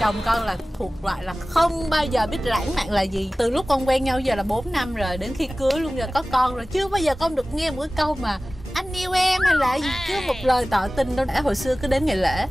chồng con là thuộc loại là không bao giờ biết lãng mạn là gì. Từ lúc con quen nhau giờ là 4 năm rồi đến khi cưới luôn giờ có con rồi. Chưa bao giờ con được nghe một cái câu mà anh yêu em hay là gì chưa một lời tỏ tình đâu. Đã hồi xưa cứ đến ngày lễ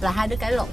là hai đứa cãi lộn.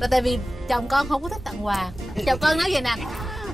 Là tại vì chồng con không có thích tặng quà. Chồng con nói vậy nè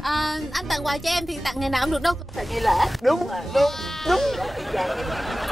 à, anh tặng quà cho em thì tặng ngày nào cũng được đâu phải ngày lễ. Đúng đúng. đúng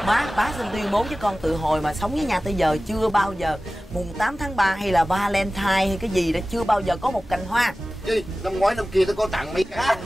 má bá xin tuyên bố với con từ hồi mà sống với nhà tới giờ chưa bao giờ mùng 8 tháng 3 hay là valentine hay cái gì đó chưa bao giờ có một cành hoa. Chứ năm ngoái năm kia tôi có tặng mấy cái.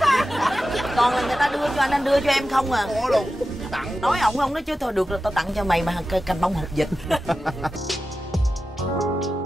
Còn là người ta đưa cho anh anh đưa cho em không à? Có đâu tặng nói ổng không nói chứ thôi được rồi tao tặng cho mày mà cây cành bông hột vịt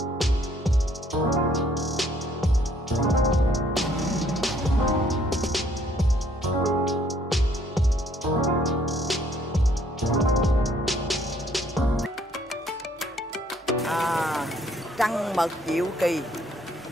trăng mật diệu kỳ.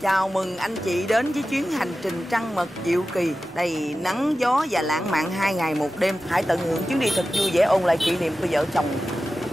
Chào mừng anh chị đến với chuyến hành trình trăng mật diệu kỳ. Đầy nắng gió và lãng mạn hai ngày một đêm. Hãy tận hưởng chuyến đi thật vui vẻ ôn lại kỷ niệm của vợ chồng.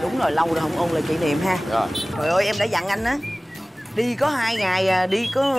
Đúng rồi lâu rồi không ôn lại kỷ niệm ha. Rồi Trời ơi em đã dặn anh á. Đi có hai ngày à, đi có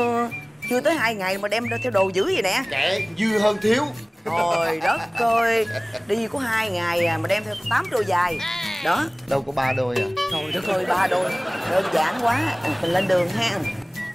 chưa tới hai ngày mà đem theo đồ dữ vậy nè. Kệ dư hơn thiếu Trời đất ơi. Đi có hai ngày à, mà đem theo tám đôi dài Đó. Đâu có ba đôi à? Trời đất ơi ba đôi. Đơn giản quá. Mình lên đường ha.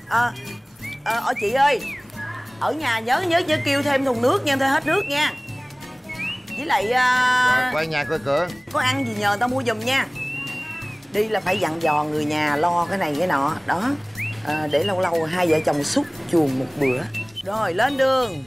À, à, Ở chị ơi. Ở nhà nhớ nhớ nhớ kêu thêm thùng nước nha Thêm hết nước nha. Với lại à, rồi quay nhà coi cửa. Có ăn gì nhờ tao mua giùm nha. Đi là phải dặn dò người nhà lo cái này cái nọ. Đó. À, Để lâu lâu hai vợ chồng xúc chuồng một bữa. Rồi lên đường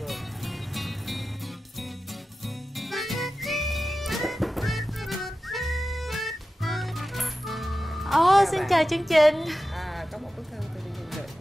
Ồ, xin chào chương trình.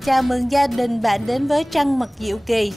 Chào mừng gia đình bạn đến với Trăng Mật Diệu Kỳ.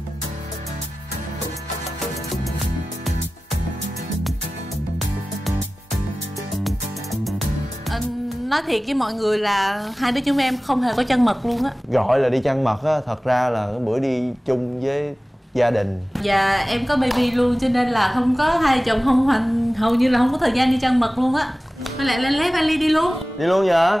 Ờ, Nói thiệt với mọi người là hai đứa chúng em không hề có chân mật luôn á. Gọi là đi chăn mật á thật ra là bữa đi chung với gia đình. Và em có baby luôn cho nên là không có hai chồng không hoành hầu như là không có thời gian đi chân mật luôn á. Hay lại lên lấy vali đi luôn. Đi luôn vậy Ờ.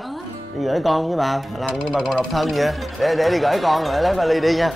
đi gửi con với bà làm như bà còn độc thân vậy. Để để đi gửi con rồi lấy vali đi nha.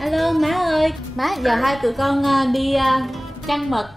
Alo má ơi. Má giờ hai tụi con à, đi à, trăng mật.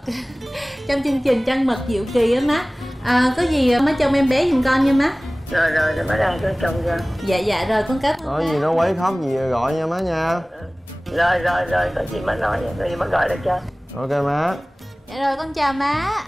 Trong chương trình trăng mật diệu kỳ á má. À, Có gì à, má chồng em bé giùm con nha má. Rồi rồi rồi mới đang cho chồng rồi. Dạ dạ rồi con cảm ơn có má. gì nó quấy khóc gì gọi nha má nha Rồi rồi rồi có gì má nói Có gì má gọi lại cho ok má. Dạ rồi con chào má.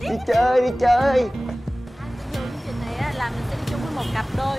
Đi chơi đi chơi. Chương trình này á, là mình sẽ đi chung với một cặp đôi.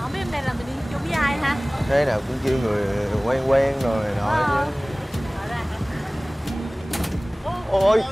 Không biết hôm nay là mình đi chung với ai ha? Thế nào cũng kêu người quen quen rồi nọ Ờ. chứ ôi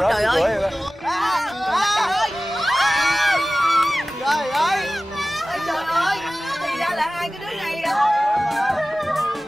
Trời ơi. trời ơi Trời ơi Thì ra là hai cái đứa này đó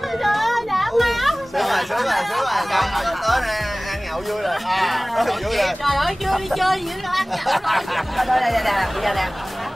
Trời ơi đã quá sướng rồi sướng rồi sướng rồi cảm ơn tới nè ăn nhậu vui rồi à, vui rồi Trời ơi chưa đi chơi gì nữa ăn nhậu rồi Đây đây nè bây giờ nè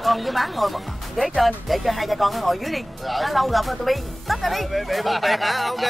Con với má ngồi ghế trên Để cho hai cha con ngồi dưới đi Nó lâu gặp rồi tụi bay Tắt ra đi bị bị tiệt hả ok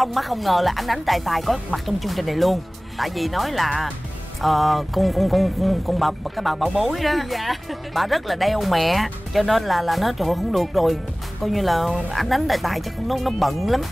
không má không ngờ là anh ánh tài tài có mặt trong chương trình này luôn. Tại vì nói là ờ, con con con con con bà cái bà bảo bối đó. Dạ. Bà rất là đeo mẹ cho nên là là nó trời không được rồi. Coi như là anh ánh tài tài chắc nó nó bận lắm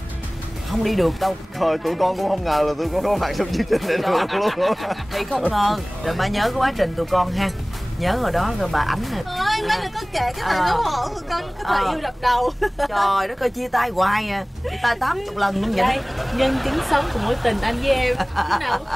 không đi được đâu. Thôi tụi con cũng không ngờ là tụi con có mặt trong chương trình này được luôn. Thì không ngờ rồi má nhớ cái quá trình tụi con ha nhớ hồi đó rồi bà ánh nè Ôi má đừng có kể cái Ờ. xấu hổ của con Cái thời Ờ. yêu đập đầu. Trời đất ơi chia tay hoài à. Chia tay tám chục lần luôn vậy Đây, nhân chứng sống của mối tình anh với em. Lúc nào cũng,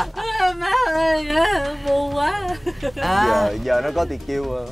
"Ơ, Má ơi, buồn quá. À, giờ giờ nó có tiệt chiêu rồi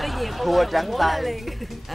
Cái gì cũng Thua bảo trắng bố tay. ra liền.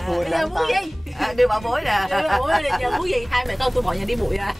thua trắng muốn tay. gì? à, đưa bảo bối nè. Bây giờ bố ơi, giờ muốn gì? Hai mẹ con tôi bỏ nhà đi bụi à.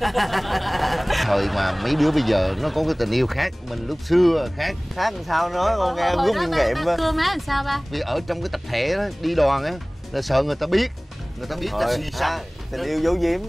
Thời mà mấy đứa bây giờ nó có cái tình yêu khác mình lúc xưa khác. Khác làm sao con nghe rút đó kinh nghiệm á cưa má làm sao ba? vì ở trong cái tập thể đó đi đoàn á là sợ người ta biết. Người ta biết là suy à, sanh tình yêu giấu giếm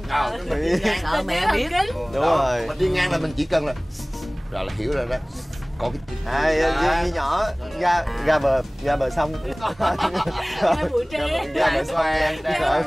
Bị- sợ mẹ biết. Đúng rồi. mình đi ngang là mình chỉ cần là rồi là hiểu rồi đó. Có cái à như, như nhỏ ra ra bờ ra bờ sông. Hai buổi trưa. ra bờ sông. Dạ,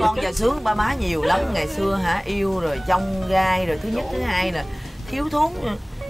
con giờ sướng ba má nhiều lắm. Ngày xưa hả yêu rồi trong gai rồi thứ nhất thứ hai là thiếu thốn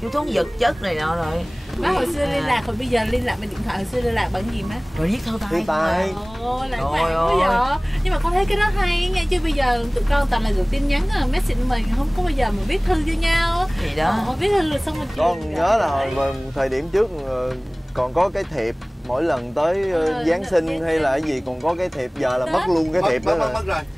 thiếu thốn vật chất này nọ rồi Má hồi xưa liên lạc, hồi bây giờ liên lạc bằng điện thoại, hồi xưa liên lạc bằng gì má? rồi viết thơ tay Viết tay. Ồ, lãng mạn quá vậy. Nhưng mà con thấy cái đó hay nha Chứ bây giờ tụi con toàn là gửi tin nhắn à, message mình Không có bao giờ mà viết thư cho nhau. Thì đó. Ồ, viết thư rồi xong rồi con nhớ là hồi thời điểm trước ờ, còn có cái thiệp mỗi lần tới Ờ, Giáng sinh hay là cái gì còn có cái thiệp giờ là mất luôn cái mất, thiệp đó mất, mất, rồi.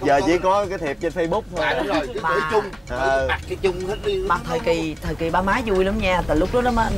Mất rồi giờ chỉ có cái thiệp trên Facebook thôi. À, đúng rồi. Cái Mà- chung Ờ. đặt cái chung hết đi. Mà thời kỳ thời kỳ ba má vui lắm nha. Từ lúc đó đó má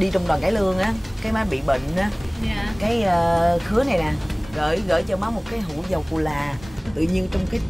đi trong đoàn cải lương á cái má bị bệnh á. Dạ. Cái ờ, khứa này nè gửi gửi cho má một cái hũ dầu cù là. Tự nhiên trong cái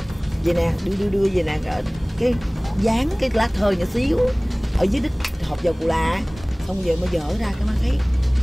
vậy nè đưa đưa đưa vậy nè cái dán cái lá thơ nhỏ xíu ở dưới đít hộp dầu cù là. Xong về mới dở ra cái má thấy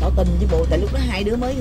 tỏ tình với bộ tại lúc đó hai đứa mới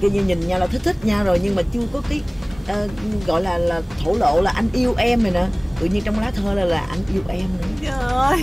kia như nhìn nhau là thích thích nhau rồi nhưng mà chưa có cái ờ, gọi là là thổ lộ là anh yêu em này nè. Tự nhiên trong lá thơ là là anh yêu em nữa. Trời ơi.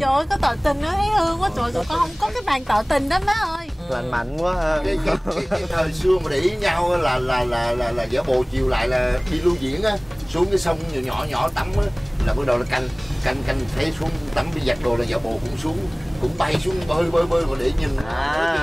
Trời ơi, có tỏ tình nữa thấy thương quá. Trời ơi, con không có cái bàn tỏ tình đó má ơi. Lành mạnh quá ha. Cái, cái, cái, cái thời xưa mà để ý nhau là là là là, là giả bộ chiều lại là đi lưu diễn á. Xuống cái sông nhỏ nhỏ nhỏ tắm á là bắt đầu là canh canh canh thấy xuống tắm đi giặt đồ là giả bộ cũng xuống cũng bay xuống bơi bơi bơi mà để nhìn à,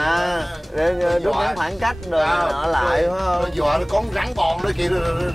à để ờ, rút ngắn khoảng cách rồi nọ lại phải không dọa nó có con rắn bòn đó kia nó- nó-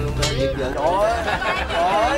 nó- nó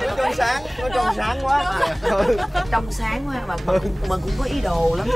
nó trong sáng nó trong sáng quá. Ừ. trong sáng quá mà mà cũng, mà cũng có ý đồ lắm.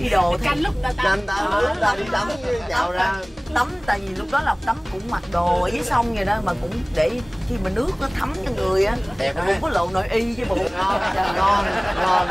Ý đồ thấy Canh lúc ta. Tắm Canh ta lúc ta đi tắm với chào ra. Tắm tại vì lúc đó là tắm cũng mặc đồ ở dưới sông vậy đó mà cũng để khi mà nước nó thấm cho người á Đẹp cũng có lộ nội y chứ bộ. Ngon ngon ngon.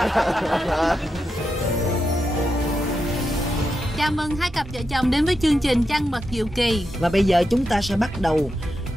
Chào mừng hai cặp vợ chồng đến với chương trình Trăng mật diệu kỳ. Và bây giờ chúng ta sẽ bắt đầu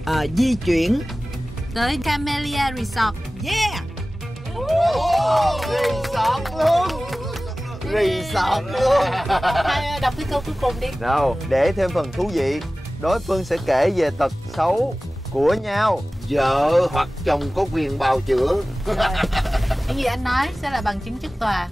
à, di chuyển Tới Camellia Resort. Yeah! Resort luôn. Resort luôn. Hai đọc cái câu cuối cùng đi. Nào để thêm phần thú vị đối phương sẽ kể về tật xấu của nhau. Vợ hoặc chồng có quyền bào chữa. Những gì anh nói sẽ là bằng chứng trước tòa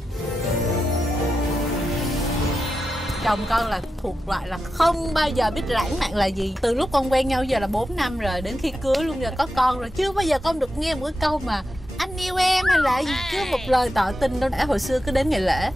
Chồng con là thuộc loại là không bao giờ biết lãng mạn là gì. Từ lúc con quen nhau giờ là 4 năm rồi Đến khi cưới luôn giờ có con rồi. Chưa bao giờ con được nghe một cái câu mà Anh yêu em hay là gì Chưa một lời tỏ tình đâu. Đã Hồi xưa cứ đến ngày lễ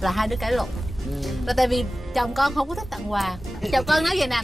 Là hai đứa cãi lộn. Là tại vì chồng con không có thích tặng quà. Chồng con nói vậy nè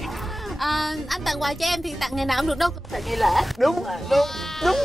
à, Anh tặng quà cho em thì tặng ngày nào cũng được đâu Phải ngày lễ. Đúng đúng. đúng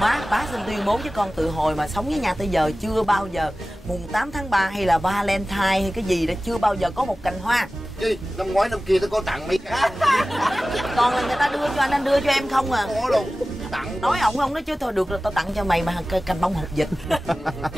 má bá xin tuyên bố với con từ hồi mà sống với nhau tới giờ chưa bao giờ mùng 8 tháng 3 hay là Valentine hay cái gì đó chưa bao giờ có một cành hoa chứ năm ngoái năm kia tôi có tặng mấy cái. Còn là người ta đưa cho anh anh đưa cho em không à? Có đâu tặng nói ổng không nói chứ thôi được rồi tao tặng cho mày mà cành bông hột vịt.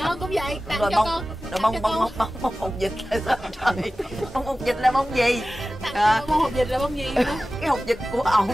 Con cũng vậy Tặng rồi cho bông con rồi bông bông con. bông bông bông hột vịt là sao? Trời bông hột vịt là bông gì? Tặng À. con hộp dịch là bông gì nữa? Cái hột vịt của ổng.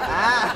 À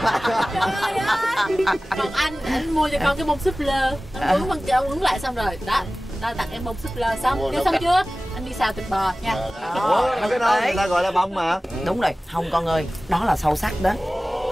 Trời ơi. Còn anh, anh mua cho con cái bông súp lơ Anh quấn phân ông quấn lại xong rồi Đó, đó tặng em bông súp lơ xong. Nó xong chưa? Anh đi xào thịt bò nha. Ủa cái đó người ta gọi là bông mà. Đúng rồi. Không con ơi đó là sâu sắc đó.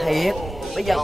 Thiệt. Bây giờ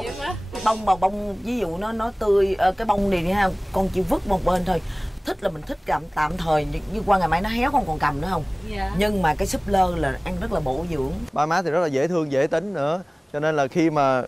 bông bào bông ví dụ nó nó tươi ờ, cái bông này đi ha con chỉ vứt một bên thôi. Thích là mình thích cầm tạm thời như, như qua ngày mai nó héo con còn cầm nữa không? Dạ. Nhưng mà cái súp lơ là ăn rất là bổ dưỡng. Ba má thì rất là dễ thương dễ tính nữa. Cho nên là khi mà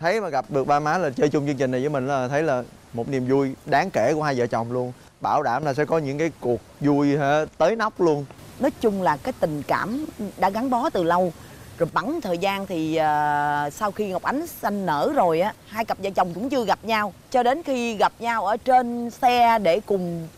thấy mà gặp được ba má là chơi chung chương trình này với mình là thấy là một niềm vui đáng kể của hai vợ chồng luôn. Bảo đảm là sẽ có những cái cuộc vui tới nóc luôn. Nói chung là cái tình cảm đã gắn bó từ lâu. Rồi bẵng thời gian thì uh, sau khi ngọc ánh sanh nở rồi á hai cặp vợ chồng cũng chưa gặp nhau. Cho đến khi gặp nhau ở trên xe để cùng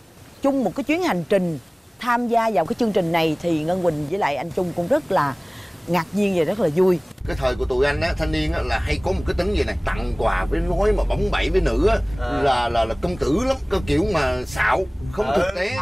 chung một cái chuyến hành trình tham gia vào cái chương trình này thì ngân quỳnh với lại anh trung cũng rất là ngạc nhiên và rất là vui. Cái thời của tụi anh á thanh niên á là hay có một cái tính gì này tặng quà với nói mà bóng bẩy với nữ á là là là công tử lắm cái kiểu mà xạo không Không thực tế.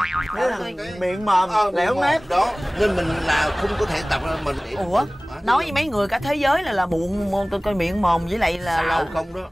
miệng mồm Ờ, lẻo mép. đó. Nên mình là không có thể tập mình để ủa? À, nói với mấy người cả thế giới là là bụng mô- coi miệng mồm với lại là, xạo không đó.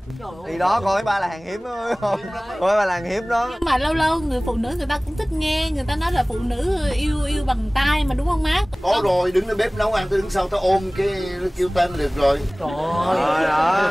Thì đó coi ba là hàng hiếm đó. Coi ba là hàng hiếm đó. Nhưng mà lâu lâu người phụ nữ người ta cũng thích nghe Người ta nói là phụ nữ yêu yêu bằng tay mà đúng không má có rồi đứng ở bếp nấu ăn tôi đứng sau tao ôm cái nó kêu tên được rồi. Trời rồi đó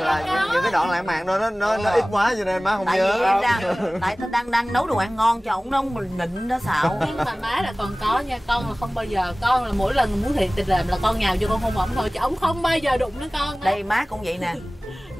là những, những cái đoạn lãng mạn đó nó nó, nó ít quá cho nên má không tại vì nhớ em đang tại tao đang đang nấu đồ ăn ngon cho ổng đó mình nịnh đó xạo. Nhưng mà má là còn có nha con là không bao giờ con là mỗi lần muốn thiệt tình làm là con nhào vô con hôn ổng thôi chứ ổng không bao giờ đụng đến con đây má cũng vậy nè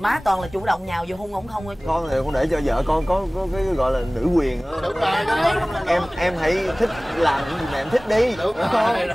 má toàn là chủ động nhào vô hôn ổng không thôi con thì con để cho vợ con có có cái gọi là nữ quyền đó. đúng rồi đúng em em hãy thích làm cái gì mà em thích đi. Đúng không? rồi.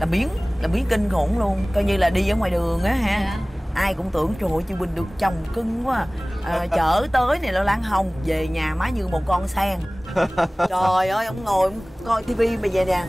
Là biến là biến kinh khủng luôn. Coi như là đi ở ngoài đường á ha Dạ. ai cũng tưởng trời ơi chị Quỳnh được chồng cưng quá à, chở tới này là lan hồng về nhà má như một con sen. Trời ơi ông ngồi ông coi tivi mà về nè.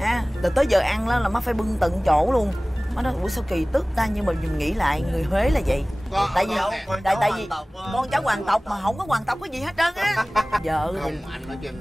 Ha từ tới giờ ăn đó là má phải bưng tận chỗ luôn má nói ủa sao kỳ tức ta? Nhưng mà mình nghĩ lại người huế là vậy. Tại vì tại tại vì con cháu hoàng tộc mà không có hoàng tộc có gì hết trơn á. Vợ thì không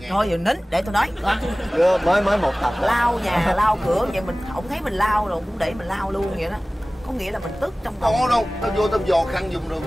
thôi giờ nín để tôi nói. Chưa, mới mới một tập lao nhà lao cửa vậy mình không thấy mình lao rồi cũng để mình lao luôn vậy đó. Có nghĩa là mình tức trong có lòng đâu tao vô tao dò khăn dùng rồi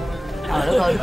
trời đất ơi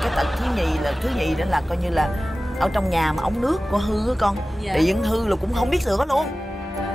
cái tật thứ nhì là thứ nhì đó là coi như là ở trong nhà mà ống nước có hư á con Dạ. điện hư là cũng không biết sửa luôn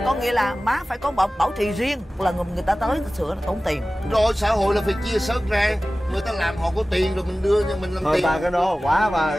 có nghĩa là má phải có bảo, bảo trì riêng là người, người ta tới sửa là tốn tiền. Rồi xã hội là phải chia sớt ra. Người ta làm họ có tiền rồi mình đưa cho mình làm thôi tiền. ba cái đó quá ba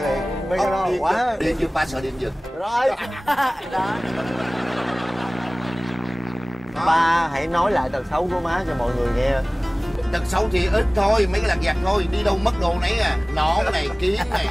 mấy cái đó điện quá. điện chưa ba sợ điện giật. Rồi. Đó. Ba hãy nói lại tật xấu của má cho mọi người nghe tật xấu thì ít thôi mấy cái lặt vặt thôi đi đâu mất đồ nấy à. Nón này kiến này.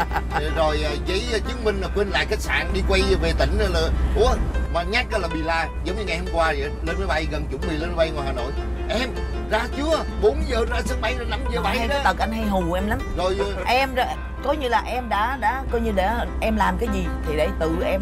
Rồi à, giấy à, chứng minh là quên lại khách sạn đi quay về tỉnh là ủa mà nhắc là bị la giống như ngày hôm qua vậy lên máy bay gần chuẩn bị lên máy bay ngoài hà nội. Em ra chưa? 4 giờ ra sân bay rồi 5 giờ bay đó. tật anh hay hù em lắm. Rồi à, em đã- coi như là em đã đã coi như để em làm cái gì thì để tự em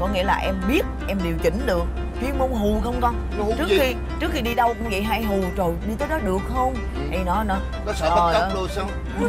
có nghĩa là em biết em điều chỉnh được chuyên môn hù không con? Nó hút trước gì? khi trước khi đi đâu cũng vậy hay hù rồi đi tới đó được không? Ừ. hay nó nữa có sợ bắt cóc luôn sao?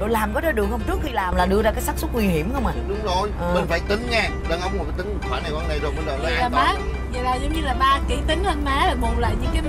Rồi làm có đó được không? Trước khi làm là đưa ra cái xác suất nguy hiểm không à? Đúng rồi. Ờ. mình phải tính nha. Đàn ông mà phải tính khoản này khoản này rồi nó vậy là an má toàn vậy là giống như là ba kỹ tính hơn má là bù lại những cái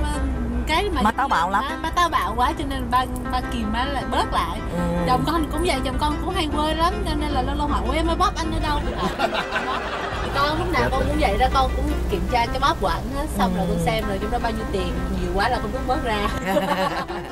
cái mà Má táo bạo lắm. má, má táo bạo quá cho nên ba ba kìm má lại bớt lại. Ừ. chồng con cũng vậy chồng con cũng hay quê lắm cho nên là lâu lâu hỏi "Ủa, em ơi bóp anh ở đâu? À, thì con lúc nào con cũng vậy đó con cũng kiểm tra cái bóp của ảnh hết xong rồi con xem rồi trong đó bao nhiêu tiền nhiều quá là con rút bớt ra.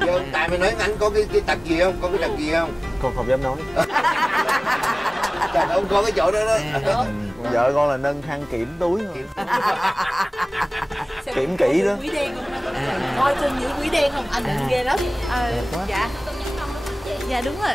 Giờ, tại mày nói anh có cái cái tật gì không? Có cái tật gì không? Con không dám nói Trời không có cái chỗ đó đó. Con vợ con là nâng khăn kiểm túi thôi. Kiểm kỹ đó. quỷ đen không? Coi trên những quỷ đen không? Anh định ghê lắm. Ờ dạ. Dạ đúng rồi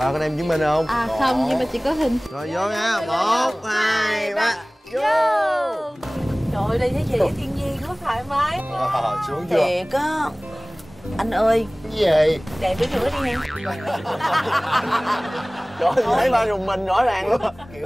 ba có đem chứng minh không? À không nhưng mà chỉ có hình. Rồi vô nha. Một hai ba. Vô. Trời ơi đây thấy chị thiên nhiên rất thoải mái Ờ, xuống chưa? Thiệt á. Anh ơi. Cái gì vậy? Đẹp đến nữa đi em Trời ơi, thấy ba dùng mình rõ ràng luôn.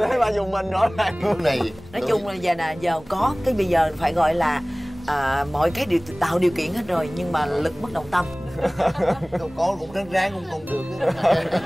Thấy ba dùng mình rõ ràng kiểu này nói chung là giờ nè giờ có cái bây giờ phải gọi là à, mọi cái điều tạo điều kiện hết rồi nhưng mà lực bất đồng tâm. Đâu có cũng ráng ráng cũng không được.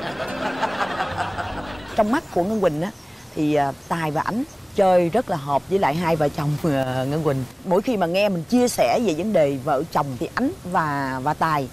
Trong mắt của ngân quỳnh á thì à, tài và ảnh chơi rất là hợp với lại hai vợ chồng à, ngân quỳnh. Mỗi khi mà nghe mình chia sẻ về vấn đề vợ chồng thì ánh và và tài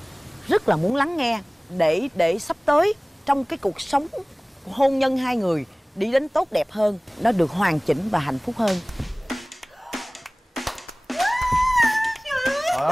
rất là muốn lắng nghe để để sắp tới trong cái cuộc sống hôn nhân hai người đi đến tốt đẹp hơn nó được hoàn chỉnh và hạnh phúc hơn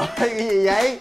ơi, cái gì vậy?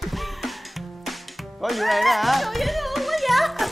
Có vụ này đó hả? Dễ thương quá vậy.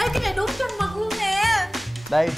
Ê cái này đúng trong mật luôn nè. Đây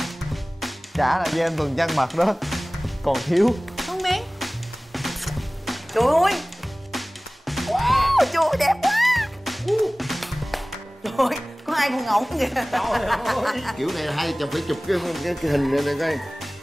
Trả lại cho em tuần trăng mật đó. Còn thiếu. Không miếng. Trời ơi. Wow, trời ơi, đẹp quá. Trời ơi có ai còn ngỗng kìa kiểu này là hai chồng phải chụp cái cái, cái hình này này coi.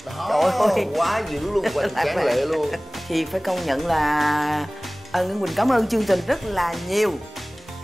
Đó Trời ơi. quá dữ luôn hoành tráng lệ luôn. Thì phải công nhận là ờ, Ngân Quỳnh cảm ơn chương trình rất là nhiều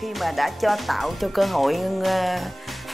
khi mà đã cho tạo cho cơ hội Ngân, ờ,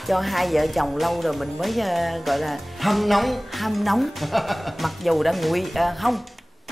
cho hai vợ chồng lâu rồi mình mới ờ, gọi là hâm nóng. Hâm nóng. Mặc dù đã nguội ờ, không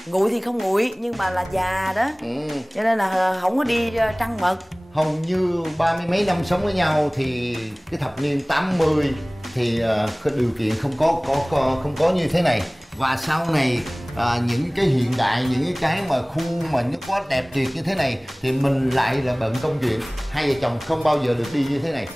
nguội thì không nguội nhưng mà là già đó. Ừ. cho nên là ờ, không có đi ờ, trăng mật. Hầu như ba mươi mấy năm sống với nhau thì cái thập niên 80 thì cái điều kiện không có có, có không có như thế này. Và sau này à, những cái hiện đại những cái mà khu mà nó quá đẹp tuyệt như thế này thì mình lại là bận công chuyện. Hai vợ chồng không bao giờ được đi như thế này.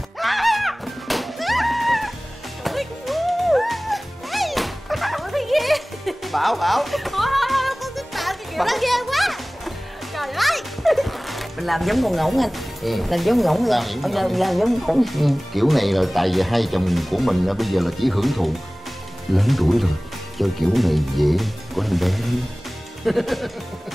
Bảo Bảo. Thôi thôi thôi con thích tạo cái kiểu đó ghê quá trời ơi mình làm giống con ngỗng anh. Ừ. làm giống ngỗng Làm làm, làm, làm giống ngỗng. Ừ, kiểu này là tại vì hai chồng của mình bây giờ là chỉ hưởng thụ. Lớn tuổi rồi cho kiểu này dễ có em bé lắm.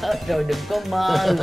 Thôi rồi đừng có mơ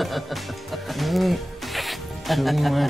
Thương quá.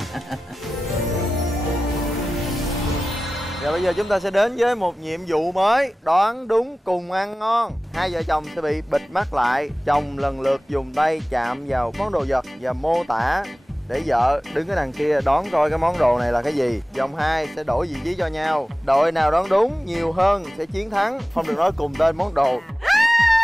Và bây giờ chúng ta sẽ đến với một nhiệm vụ mới. Đoán đúng cùng ăn ngon. Hai vợ chồng sẽ bị bịt mắt lại. Chồng lần lượt dùng tay chạm vào món đồ vật Và mô tả để vợ đứng ở đằng kia đoán coi cái món đồ này là cái gì. Vòng 2 sẽ đổi vị trí cho nhau. Đội nào đoán đúng nhiều hơn sẽ chiến thắng. Không được nói cùng tên món đồ.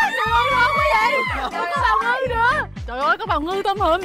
Trời ơi vậy. Trời có bào ngư nữa. Trời ơi có bào ngư tôm hùm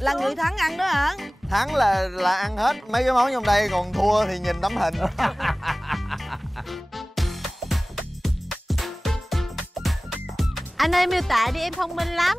là người thắng ăn đó hả? Thắng là là ăn hết mấy cái món trong đây Còn thua thì nhìn tấm hình. Anh ơi miêu tả đi em thông minh lắm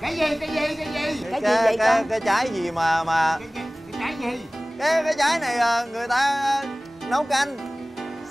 cái gì cái gì cái gì? Cái gì cái, vậy cái, con? cái trái gì mà mà cái, cái, cái gì? Cái cái trái này à, người ta à, nấu canh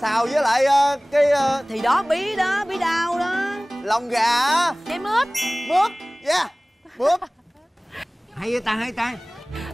xào với lại à, cái thì đó bí đó bí đao đó. lòng gà á, cái mướp. Mướp yeah mướp. Hay ta hay ta?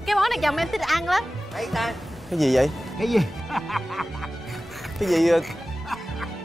Cái món này chồng em thích ăn lắm. Hay ta? Cái gì vậy? Cái gì? Cái gì?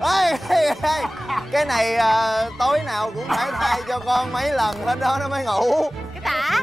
Ê, ê, ê, cái này à, tối nào cũng phải thay cho con mấy lần lên đó nó mới ngủ. Cái tả.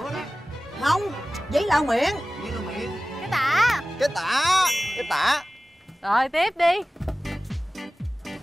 Không giấy lau miệng cái tả. Cái tả cái tả. Rồi tiếp đi.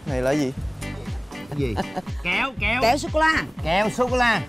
Này là gì? Cái gì? Kẹo kẹo. Kẹo sô cô la. Kẹo sô cô la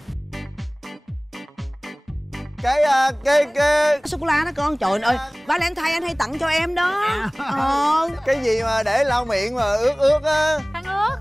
cái à, cái cái sô cô la đó con trời ơi. Valentine anh hay tặng cho em đó. Ờ. Cái gì mà để lau miệng mà ướt ướt á? Khăn ướt.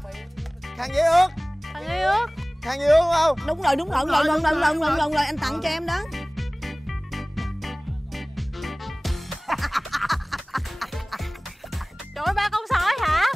Khăn giấy ướt. Khăn giấy ướt. Khăn giấy ướt đúng không? Đúng rồi đúng rồi đúng rồi đúng rồi đúng rồi đúng rồi, anh tặng cho em đó. Trời ơi ba con sói hả?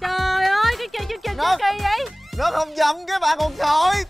Trời ơi cái chơi chương trình Nó- kỳ vậy. nó không giống cái ba con sói.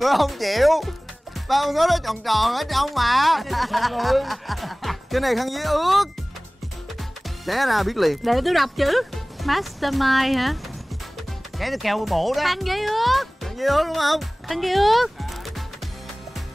Tôi không chịu ba con sói nó tròn tròn ở trong mà. Cái này khăn giấy ướt. Xé ra biết liền. Để tôi đọc chữ. Mastermind hả? Cái nó kẹo bổ đó. Khăn giấy ướt. Khăn giấy ướt đúng không? Khăn giấy ướt.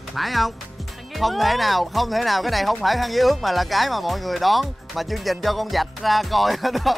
Phải không? Khăn giấy không thể nào không thể nào. Cái này không phải khăn giấy ướt mà là cái mà mọi người đón mà chương trình cho con vạch ra coi hết đó.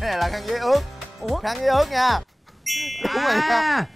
Cái này là khăn giấy ướt. Ủa? Khăn giấy ướt nha. Đúng rồi nha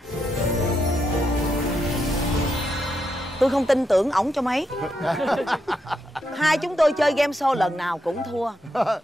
tôi không tin tưởng ổng cho mấy. Hai chúng tôi chơi game show lần nào cũng thua.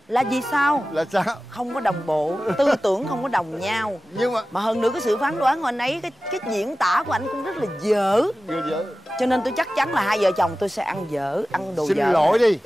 Là vì sao? Là sao? Không có đồng bộ tư tưởng không có đồng nhau. Nhưng mà mà hơn nữa cái sự phán đoán của anh ấy cái cái diễn tả của anh cũng rất là dở. Dở. Cho nên tôi chắc chắn là hai vợ chồng tôi sẽ ăn dở ăn đồ xin dở. lỗi đi.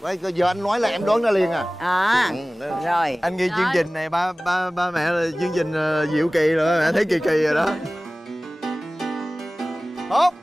Vậy giờ anh nói là em đoán ra liền à. À Ừ, rồi. Anh ghi Rồi. chương trình này ba ba ba mẹ là chương trình uh, diệu kỳ rồi mẹ thấy kỳ kỳ rồi đó. Hốt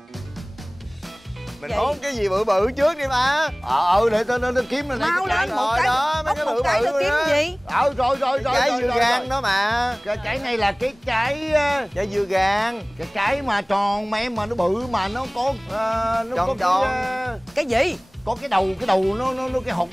mình hốt cái gì bự bự trước đi ba ờ ừ để tôi nó, nó kiếm lên đây mau cái lên trái một rồi cái đó, mấy cái bự bự tao kiếm đó. gì ờ rồi rồi rồi cái rồi, dưa gan đó mà cái trái này là cái trái trái dưa gan cái trái mà tròn mà em mà nó bự mà nó có ờ, nó Tròn có tròn. cái, ờ, cái gì có cái đầu cái đầu nó nó nó cái hột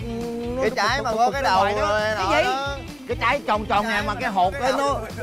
nó, cái trái mà có cái đầu đó. rồi Cái gì? đó. cái trái tròn tròn này mà cái hột nó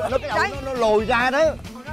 nó cái đầu Trái- nó, nó lồi ra đó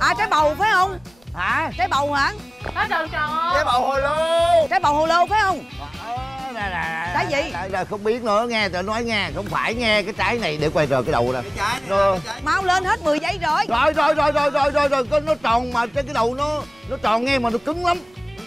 à trái bầu phải không hả? Trái bầu hả? Nó tròn tròn trái bầu hồi lô trái bầu hồ lô phải không? Ờ, là, là, Trái gì? là, là không biết nữa nghe tôi nói nghe không phải nghe cái trái này để quay rồi cái đầu nè. Cái trái này Rồi. cái mau lên hết 10 giây rồi. Rồi rồi rồi rồi rồi rồi rồi Có- nó tròn mà trên cái đầu nó nó tròn nghe mà nó cứng lắm.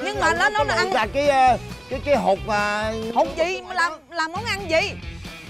Nhưng mà nó nó nó ăn là cái ờ, cái cái hột mà hột gì? mà làm làm món ăn gì?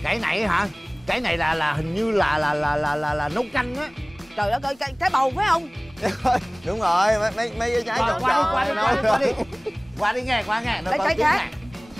Cái này hả? Cái này là là hình như là là là là là, là nấu canh á. Trời đất ơi trái, trái bầu phải không đúng rồi mấy mấy mấy cái trái qua tròn qua đi qua đi này qua nó- đi qua đi. qua đi nghe qua nghe. Nó trái khác. này.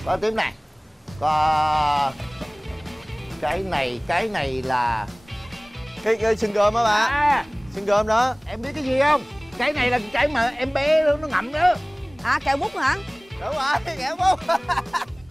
Có tím này. Có cái này cái này là cái cái xương cơm á ba à, xương cơm đó. Em biết cái gì không? Cái này là cái mà em bé nó, nó ngậm đó. À kẹo bút hả? Đúng rồi kẹo bút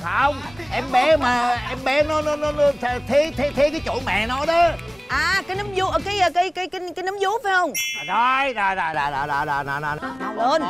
không em bé mà em bé nó nó nó, nó thế thế thế cái chỗ mẹ nó đó à cái nấm vú ờ, cái cái cái cái, cái nấm vú phải không? Rồi rồi rồi rồi rồi rồi rồi rồi rồi lên.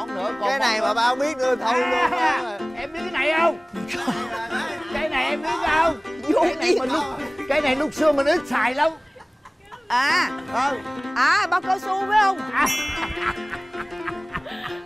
cái này mà ba không biết nữa thôi luôn À, em biết cái này không? Cái này em biết không cái này mình lúc cái này lúc xưa mình ít xài lắm. À. Ờ à bao cao su phải không?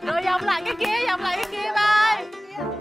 Rồi vòng lại cái kia vòng lại cái kia ba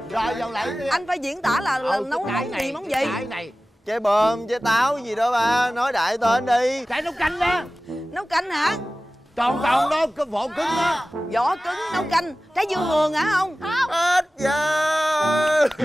rồi vào lại anh phải diễn tả là, là Ừ, nấu món gì món gì? cái này Trái bơm, trái táo gì đó ba. Nói đại tên đi. Cái nấu canh đó. Nấu canh hả? Tròn tròn đó cái vỏ cứng đó. Vỏ cứng nấu canh. Trái dưa hường hả không. Hết giờ.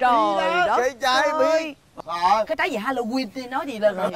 Trời đất Cái trái biết ờ. Cái trái gì? Halloween thì nói gì là rồi.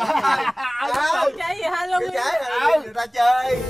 Cái gì? Halloween. Cái trái này người ta chơi.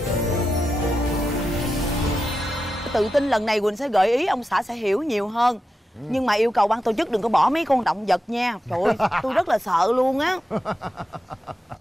Tự tin lần này quỳnh sẽ gợi ý ông xã sẽ hiểu nhiều hơn nhưng mà yêu cầu ban tổ chức đừng có bỏ mấy con động vật nha. Trời ơi tôi rất là sợ luôn á.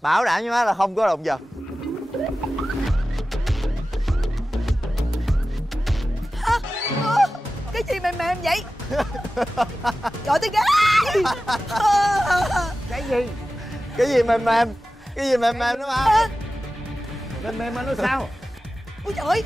Bảo đảm với má là không có động vật. Cái gì mềm mềm vậy? Trời tôi ghét cái gì? Cái gì mềm mềm? Cái gì mềm mềm đó ba mềm mềm mà nó sao? Ôi trời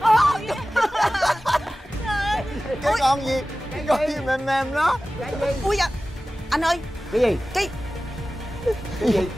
Cái con gì? Cái con gì? mềm mềm đó? Ui da anh ơi. Cái gì? Cái cái gì?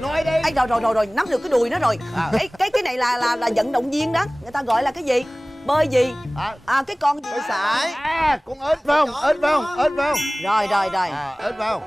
Nói đi. Ấy rồi rồi rồi rồi. Nắm được cái đùi nó rồi. À. cái cái cái này là là là vận động viên đó. Người ta gọi là cái gì? Bơi gì? À, à cái con gì? Bơi sải. À con ếch phải không? Ếch phải không? ếch phải không? Rồi rồi rồi. À ếch phải không?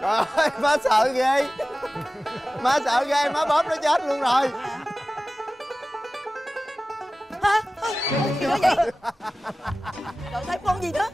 Trời ơi má sợ ghê. Má sợ ghê má bóp nó chết luôn rồi. Hả con gì nữa vậy? Rồi thấy con gì nữa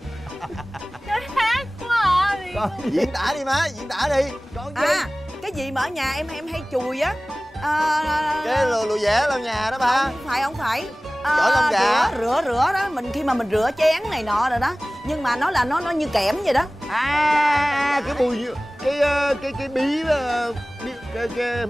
cái hát quá à Diễn tả đi má diễn tả đi. Con gì à cái gì mà ở nhà em em hay chùi á? À, Cái lùa lùa dẻ lau nhà đó ba. Không phải không phải. À, Gỏi lông gà. rửa rửa rửa đó. Mình khi mà mình rửa chén này nọ rồi đó. Nhưng mà nó là nó nó như kẽm vậy đó. À cái bùi cái ờ, cái cái bí ờ, bí cái, cái,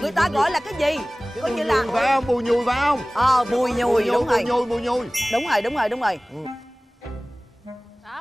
người ta gọi là cái gì bùi như là phải không? Bùi nhùi phải không? Ờ bùi nhùi đúng bùi rồi. nhùi bùi nhùi. Đúng rồi đúng rồi đúng rồi.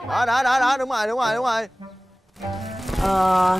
Đó đó đó đó đúng rồi đúng rồi đúng rồi. Ờ.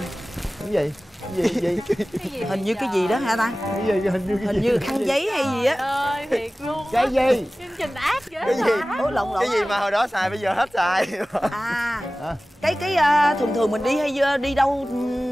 Cái gì gì gì? Cái gì hình như cái gì đó hả ta? Cái gì hình như cái hình gì? như khăn giấy hay gì á. Ơi thiệt luôn cái gì? Chương trình ác vậy Cái gì? lộn lộn. Cái gì mà hồi đó xài bây giờ hết xài. À cái cái à, thường thường mình đi hay ờ, đi đâu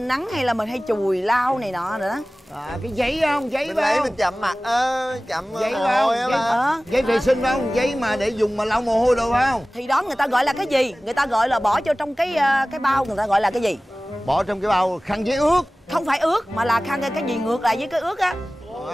nắng hay là mình hay chùi lau này nọ rồi đó. À cái giấy không giấy Mình phải lấy không? mình chậm mặt ơ Chậm Giấy mồ phải không? hôi á Giấy- ờ giấy vệ sinh phải không? Giấy mà để dùng mà lau mồ hôi đâu phải không? Thì đó người ta gọi là cái gì? Người ta gọi là bỏ vô trong cái cái bao người ta gọi là cái gì bỏ trong cái bao khăn giấy ướt. Không phải ướt mà là khăn cái, cái gì ngược lại với cái ướt á.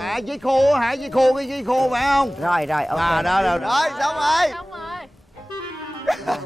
À giấy khô hả giấy khô cái giấy khô phải không? Rồi rồi ok. À đó đó, đó. Rồi xong rồi. Xong rồi.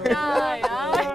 Trời ơi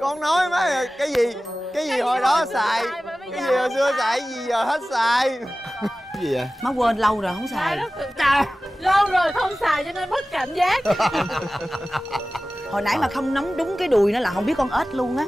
Con nói má cái gì Cái gì hồi đó xài? Cái gì hồi xưa xài? cái gì giờ hết xài? Cái gì vậy? Má quên lâu rồi không xài. Trời lâu rồi không xài cho nên mất cảm giác. Hồi nãy mà không nắm đúng cái đùi nó là không biết con ếch luôn á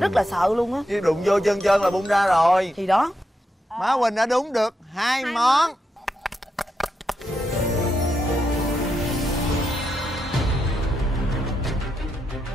rất là sợ luôn á. Chứ đụng vô chân chân là bung ra rồi. Thì đó. Má Quỳnh đã đúng được hai món.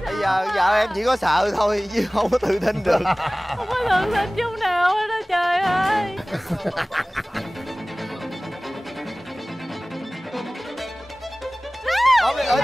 Bây giờ giờ em chỉ có sợ thôi chứ không có tự tin được. Không có lượng tin chung nào hết đó trời ơi trời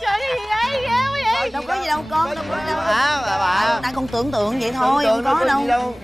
cái gì vậy ghê quá vậy đâu có gì đâu con đâu có gì đâu. À bà bà. Tại con tưởng tượng vậy thôi không có gì đâu.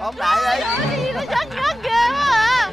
Không đại gì nó chết chết ghê quá à.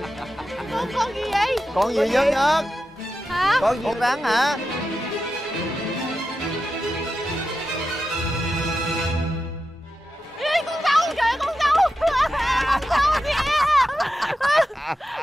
Con con gì vậy? Con gì nhất nhất hả? Con con rắn hả? Ê, con sâu trời con sâu con sâu kìa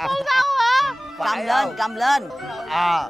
con sâu hả? Cầm lên cầm lên. À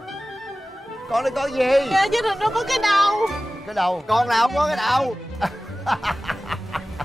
con nó có gì? Kìa chứ đừng nó có cái đầu cái đầu. Con nào không có cái đầu.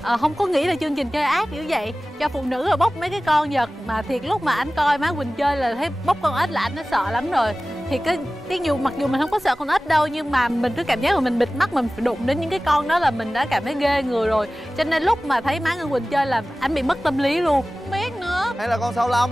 Ờ, không có nghĩ là chương trình chơi ác kiểu vậy. Cho phụ nữ rồi bóc mấy cái con vật mà thiệt lúc mà anh coi má quỳnh chơi là thấy bóc con ếch là anh nó sợ lắm rồi. Thì cái cái dù mặc dù mình không có sợ con ếch đâu nhưng mà mình cứ cảm giác là mình bịt mắt mình phải đụng đến những cái con đó là mình đã cảm thấy ghê người rồi. Cho nên lúc mà thấy má ngân quỳnh chơi là anh bị mất tâm lý luôn. Không biết nữa. Hay là con sâu lông?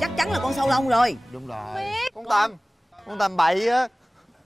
Chắc chắn là con sâu lông rồi. Đúng rồi. Con tầm Con tầm bậy á.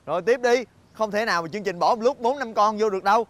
Rồi tiếp đi. Không thể nào mà chương trình bỏ một lúc bốn năm con vô được đâu.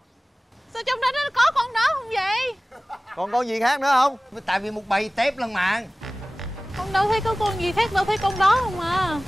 Sao trong đó nó có con đó không vậy? Còn con gì khác nữa không? Tại vì một bầy tép lần mà con đâu thấy có con gì khác đâu thấy con đó không à.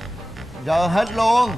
Giờ hết luôn.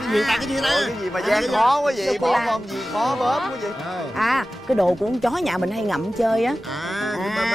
Cái gì ta cái gì đó cái gì mà gian khó quá vậy? Bỏ con gì khó bóp quá vậy? À cái đồ của con chó nhà mình hay ngậm chơi á. À cái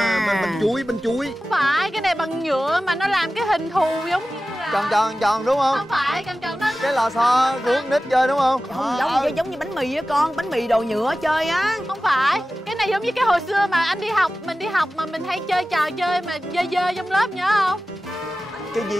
chuối bên chuối. Không phải cái này bằng nhựa mà nó làm cái hình thù giống như là tròn tròn tròn đúng không? Không phải tròn tròn nó cái lò xo của nít chơi đúng không? Không giống như giống như bánh mì á con Bánh mì đồ nhựa chơi á. Không phải cái này giống như cái hồi xưa mà anh đi học mình đi học mà mình hay chơi trò chơi mà dơ dơ trong lớp nhớ không? Cái gì?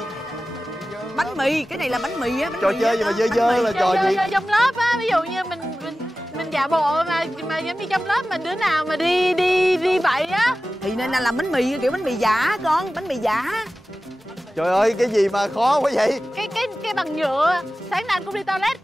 Bánh mì Cái này là bánh mì á bánh trò mì chơi gì mà dơ dơ là trò gì? dơ trong lớp á ví dụ như mình giả bộ mà mà giống như trong lớp mà đứa nào mà đi đi đi bậy á. Thì nên là làm bánh mì kiểu bánh mì giả con Bánh mì giả trời ơi cái gì mà khó quá vậy? Cái cái cái bằng nhựa sáng nay anh cũng đi toilet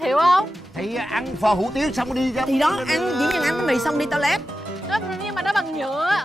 hiểu không? Thì ăn phò hủ tiếu xong đi ra Thì đó ăn chỉ nhiên ăn bánh mì xong đi toilet. Nó nhưng mà nó bằng nhựa.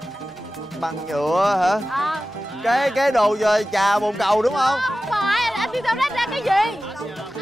Bằng nhựa hả? À, cái cái đồ giờ trà bồn cầu đúng không? Không phải anh đi toilet ra cái gì?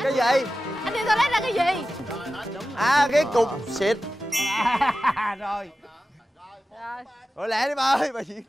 Cái gì? Anh đi toilet ra cái gì à cái cục xịt. Rồi. Rồi rồi lẹ đi ba ơi bà diễn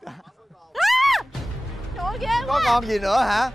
trời ơi ghê có con gì nữa hả?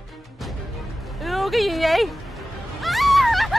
Ừ, cái gì vậy? À,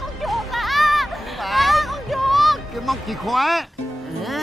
con chuột à, à con chuột. Cái móc chìa khóa.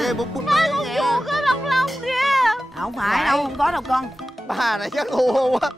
Cái bút bút à, con chuột có lông lông kìa. Không phải đâu không có đâu con. Bà này chắc ngu quá.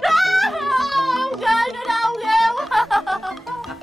À, không ghê nữa đâu ghê quá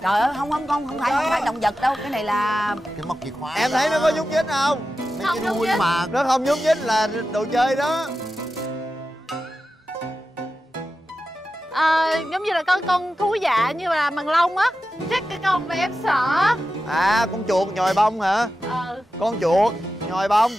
Trời ơi không không con không phải không phải động vật đâu Cái này là cái móc chìa khóa em thấy nó có nhúc nhích không? Mấy Không cái nhúc đuôi nhích. mà nó không nhúc nhích là đồ chơi đó. À, giống như là con con thú dạ như là bằng lông á. Chắc cái con mà em sợ. À con chuột nhồi bông hả? Ờ. Con chuột nhồi bông.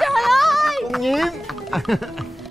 Trời ơi. Con nhím.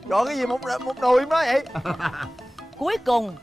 Chọn cái gì một một đùi đó vậy? Cuối cùng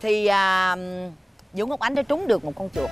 Thì à, Vũ Ngọc Ánh đã trúng được một con chuột.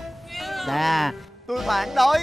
Nè. Tôi phản đối.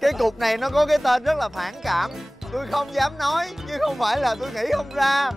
Cái cục này nó có cái tên rất là phản cảm. Tôi không dám nói chứ không phải là tôi nghĩ không ra.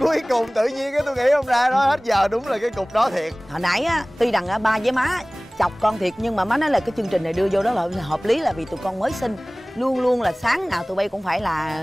Cuối cùng tự nhiên cái tôi nghĩ không ra đó hết giờ đúng là cái cục đó thiệt. Hồi nãy á Tuy rằng ba với má chọc con thiệt Nhưng mà má nói là cái chương trình này đưa vô đó là hợp lý là vì tụi con mới sinh Luôn luôn là sáng nào tụi bay cũng phải là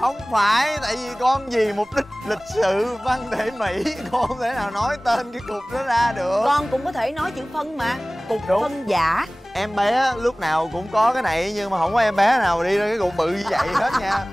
không phải tại vì con vì mục đích lịch sự văn thể mỹ con không thể nào nói tên cái cục đó ra được. Con cũng có thể nói chữ phân mà Cục Đúng. phân giả. Em bé lúc nào cũng có cái này nhưng mà không có em bé nào đi ra cái cục bự như vậy hết nha.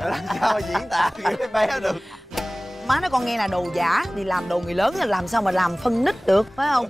Rồi làm sao mà diễn tả kiểu em bé được? Má nói con nghe là đồ giả Thì làm đồ người lớn là làm sao mà làm phân nít được Phải không?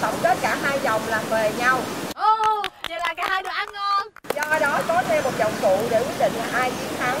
Tổng kết cả hai vòng là về nhau. Ô vậy là cả hai được ăn ngon do đó có thêm một vòng phụ để quyết định là ai chiến thắng.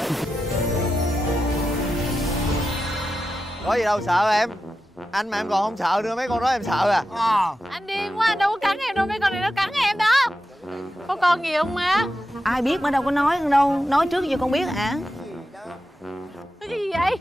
Có gì đâu sợ em. Anh mà em còn không sợ nữa mấy con đó em sợ à. À, anh điên quá anh đâu có cắn em đâu mấy con này nó cắn em đó. Có con gì không má? Ai biết má đâu có nói đâu Nói trước cho con biết hả? Cái gì vậy?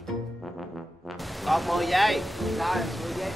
Còn 10 giây. Rồi 10 giây.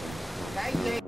Cái gì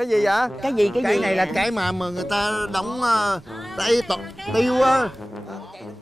cái gì vậy? Cái gì cái, cái gì? này là cái mà mà người ta đóng uh, đây tọt tiêu á.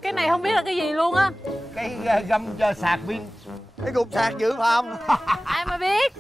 Cái này không biết là cái gì luôn á. Cái uh, găm cho sạc pin. Cái cục sạc dự phòng ai mà biết?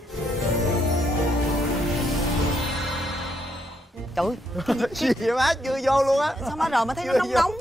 Trời. Ơi, gì vậy má? Chưa vô luôn á. Sao má rồi mà thấy nó Chưa nóng vô. nóng?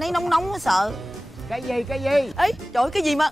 Thấy nóng nóng nó sợ. Cái gì cái gì? Ê trời ơi, cái gì mà?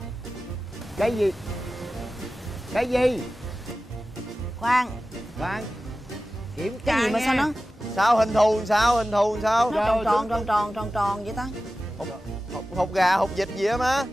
Cái gì? Cái gì? Khoan. Khoan kiểm tra Cái gì mà nha. sao nó? Sao hình thù sao hình thù sao? Nó tròn tròn tròn tròn tròn tròn vậy ta. Hột, hột, hột gà hột vịt gì á má?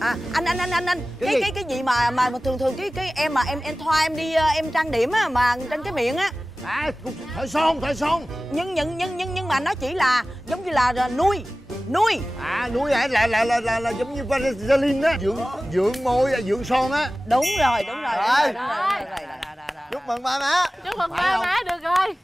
À anh anh anh anh anh. Cái Cái gì? cái cái gì mà mà thường thường cái cái em mà em em thoa em đi ờ, em trang điểm á mà trên cái miệng á. À thổi son thổi son. Nhưng nhưng nhưng nhưng nhưng mà nó chỉ là giống như là nuôi nuôi. À nuôi hả? Là là là là, là giống như vaseline á. Dưỡng dưỡng môi dưỡng son á. Đúng rồi đúng rồi đúng Rồi. rồi, đúng chúc mừng ba má. Chúc mừng ba má được rồi.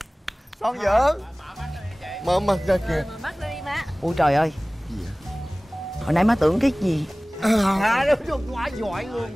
Con dưỡng mở mặt ra kìa. Mở mắt ra đi má. Ui trời ơi. Hồi nãy má tưởng cái gì? À nó quá giỏi luôn.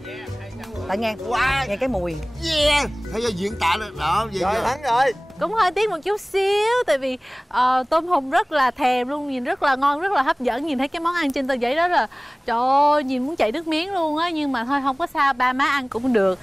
Tại nghe quá. nghe cái mùi. Yeah. Thấy diễn tả được đó vậy rồi thắng rồi cũng hơi tiếc một chút xíu tại vì uh, tôm hùm rất là thèm luôn nhìn rất là ngon rất là hấp dẫn. Nhìn thấy cái món ăn trên tờ giấy đó là trời ơi nhìn muốn chảy nước miếng luôn á nhưng mà thôi không có sao ba má ăn cũng được.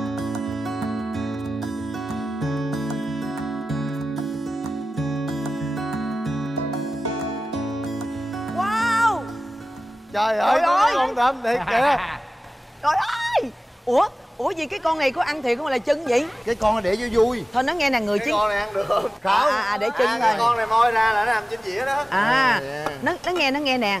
Trời ơi Trời ơi! con đâm thiệt kìa. Trời ơi. Ủa ủa gì cái con này có ăn thiệt không là chân vậy? Cái con này để cho vui. Thôi nó nghe nè người cái chiến con này ăn được. Không À, à, à, để chân à, rồi. cái con này moi ra là nó nằm trên dĩa đó. À Yeah. nó nó nghe nó nghe nè.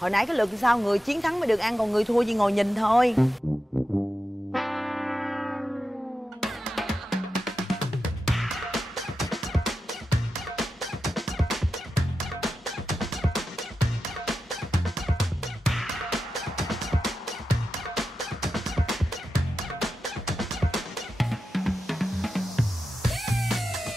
Hồi nãy cái lượt sao người chiến thắng mới được ăn còn người thua chỉ ngồi nhìn thôi